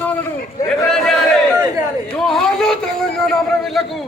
ప్రభుత్వాలను జోహార్లు తెలంగాణ అమరవీళ్ళకు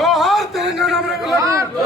జోహార్ తెలంగాణ అమరవీళ్ళకు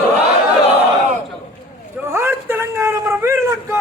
జోహార్ తెలంగాణ అమరవీరులకు.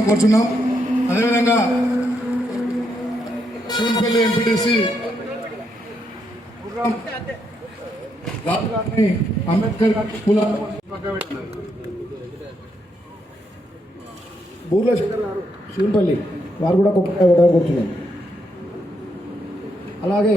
కూర్చున్నాం. అదేవిధంగా శివన్పల్లి ఎంపీటీసీ రాజు అంబేద్కర్ స్కూల్ బూర్ల గారు శివన్పల్లి వారు కూడా కొబ్బరికాయ కూర్చున్నారు అలాగే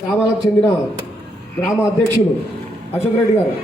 గ్రామాలకు చెందిన గ్రామ అధ్యక్షులు అశోక్ రెడ్డి గారు.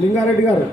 లింగారెడ్డి గారు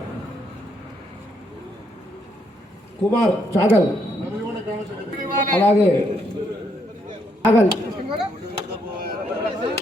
కుమార్ చాగల్ అలాగే చాగల్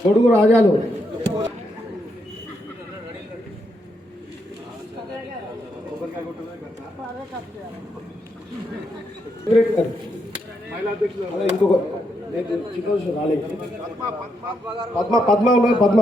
కొడుకు రాజాలు రెడ్డి గారు అలా ఇంకొక లేదు, చిన్నోజు రాలేదు పద్మ పద్మ ఉన్నది పద్మ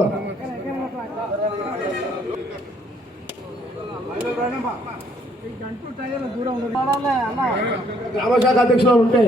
గ్రామశాఖ అధ్యక్షులు ఉంటే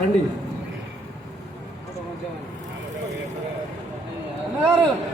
రండి.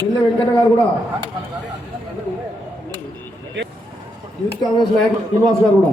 పిల్ల వెంకట గారు కూడా. యూత్ కాంగ్రెస్ నాయకులు శ్రీనివాస్ గారు కూడా.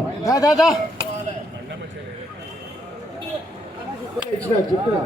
ఇచ్చిన చెప్పిన.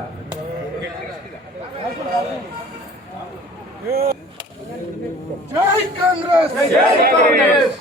జై కాంగ్రెస్! జై కాంగ్రెస్!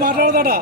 మాట్లాడతాడా?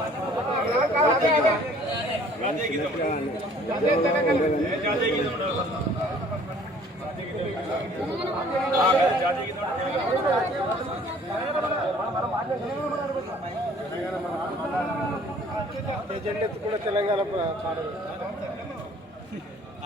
జెండెత్తు కూడా తెలంగాణ పాడదు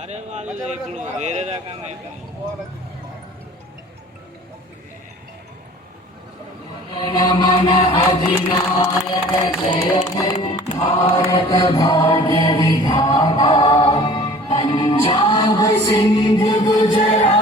అరే వాళ్ళు ఇప్పుడు వేరే రకంగా నమన అధినాయక జయమన్ భారత భాగ్య విధాత పంజాబ్ సింధు గుజరాత్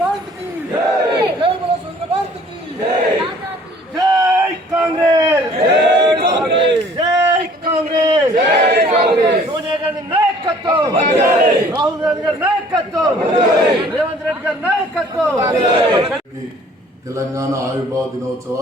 భారత్కి జై! జై బల స్వతంత్ర భారత్కి జై! కాంగ్రెస్! జై కాంగ్రెస్! జై కాంగ్రెస్! జై కాంగ్రెస్! సోనియా గాంధీ నాయకత్వం! రాహుల్ గాంధీ గారి నాయకత్వం! రేవంత్ రెడ్డి గారి నాయకత్వం! తెలంగాణ ఆవిర్భావ దినోత్సవ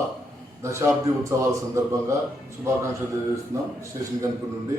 దశాబ్ది ఉత్సవాల సందర్భంగా శుభాకాంక్షలు తెలియజేస్తున్నాం స్టేషన్ కనుక నుండి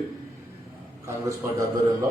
కాంగ్రెస్ పార్టీ ఆధ్వర్యంలో.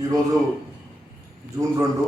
ఈరోజు జూన్ రెండు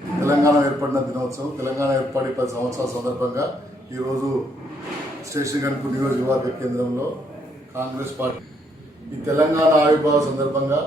తెలంగాణ ఏర్పడిన దినోత్సవం తెలంగాణ ఏర్పడి పది సంవత్సరాల సందర్భంగా ఈరోజు స్టేషన్ గణపు నియోజకవర్గ కేంద్రంలో కాంగ్రెస్ పార్టీ ఈ తెలంగాణ ఆవిర్భావ సందర్భంగా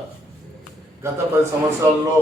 గత పది సంవత్సరాల్లో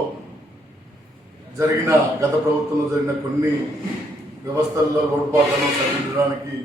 జరిగిన గత ప్రభుత్వంలో జరిగిన కొన్ని వ్యవస్థల్లో లోటుపాట్లను సరిదిద్దడానికి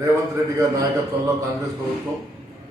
రేవంత్ రెడ్డి గారి నాయకత్వంలో కాంగ్రెస్ ప్రభుత్వం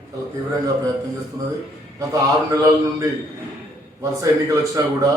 చాలా తీవ్రంగా ప్రయత్నం చేస్తున్నది. గత ఆరు నెలల నుండి వరుస ఎన్నికలు వచ్చినా కూడా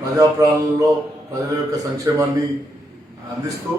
ప్రజాప్రాణంలో ప్రజల యొక్క సంక్షేమాన్ని అందిస్తూ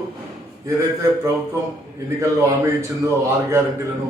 ఏదైతే ప్రభుత్వం ఎన్నికల్లో హామీ ఇచ్చిందో ఆరు గ్యారంటీలను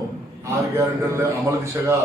ఆరు గ్యారంటీల అమలు దిశగా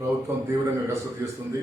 ప్రభుత్వం తీవ్రంగా కసరత్తు చేస్తుంది.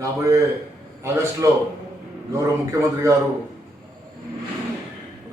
రాబోయే ఆగస్టులో గౌరవ ముఖ్యమంత్రి గారు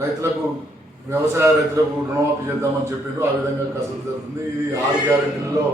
రైతులకు వ్యవసాయ రైతులకు రుణమాఫీ చేద్దామని చెప్పారు. ఆ విధంగా కసరత్తు జరుగుతుంది. ఇది ఆరు గ్యారెంటీలలో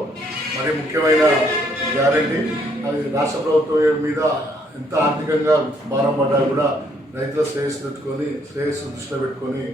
మరి ముఖ్యమైన గ్యారెంటీ అది రాష్ట్ర ప్రభుత్వం మీద ఎంత ఆర్థికంగా భారం పడ్డా కూడా రైతుల శ్రేయస్సు పెట్టుకొని శ్రేయస్సు దృష్టిలో పెట్టుకొని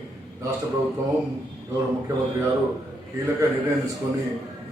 రాష్ట్ర ప్రభుత్వం గౌరవ ముఖ్యమంత్రి గారు కీలక నిర్ణయం తీసుకొని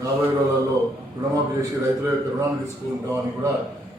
రాబోయే రోజుల్లో రుణమాఫీ చేసి రైతుల యొక్క రుణాన్ని తీసుకుంటామని కూడా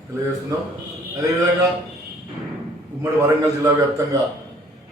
తెలియజేస్తున్నాం. అదేవిధంగా ఉమ్మడి వరంగల్ జిల్లా వ్యాప్తంగా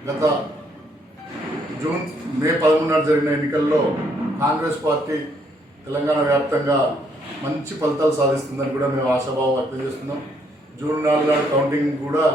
గత జూన్ మే పదమూడున జరిగిన ఎన్నికల్లో కాంగ్రెస్ పార్టీ తెలంగాణ వ్యాప్తంగా మంచి ఫలితాలు సాధిస్తుందని కూడా మేము ఆశాభావం వ్యక్తం చేస్తున్నాం. జూన్ నాలుగు నాడు కౌంటింగ్ కూడా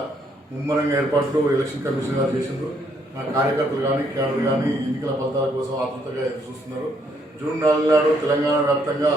ముమ్మరంగా ఏర్పాట్లు ఎలక్షన్ కమిషన్ గారు చేసిండ్రు. నా కార్యకర్తలు కానీ క్యాడర్ కానీ ఎన్నికల ఫలితాల కోసం ఆతృతగా ఎదురు చూస్తున్నారు. జూన్ నాలుగు నాడు తెలంగాణ వ్యాప్తంగా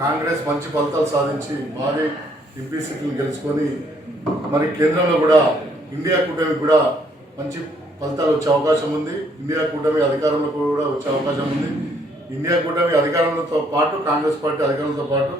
కాంగ్రెస్ మంచి ఫలితాలు సాధించి భారీ ఎంపీ సీట్లను గెలుచుకొని మరి కేంద్రంలో కూడా ఇండియా కూటమి కూడా మంచి ఫలితాలు వచ్చే అవకాశం ఉంది. ఇండియా కూటమి అధికారంలో కూడా వచ్చే అవకాశం ఉంది. ఇండియా కూటమి అధికారంతో పాటు కాంగ్రెస్ పార్టీ అధికారంతో పాటు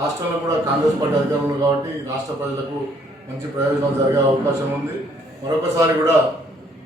రాష్ట్రంలో కూడా కాంగ్రెస్ పార్టీ అధికారంలో కాబట్టి రాష్ట్ర ప్రజలకు మంచి ప్రయోజనాలు జరిగే అవకాశం ఉంది. మరొకసారి కూడా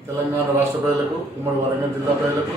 తెలంగాణ రాష్ట్ర ప్రజలకు ఉమ్మడి వరంగల్ జిల్లా ప్రజలకు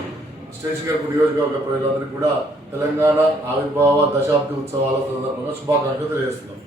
స్టేషన్ గారి నియోజకవర్గ ప్రజలందరికీ కూడా తెలంగాణ ఆవిర్భావ దశాబ్ది ఉత్సవాల సందర్భంగా శుభాకాంక్షలు తెలియజేస్తున్నాం.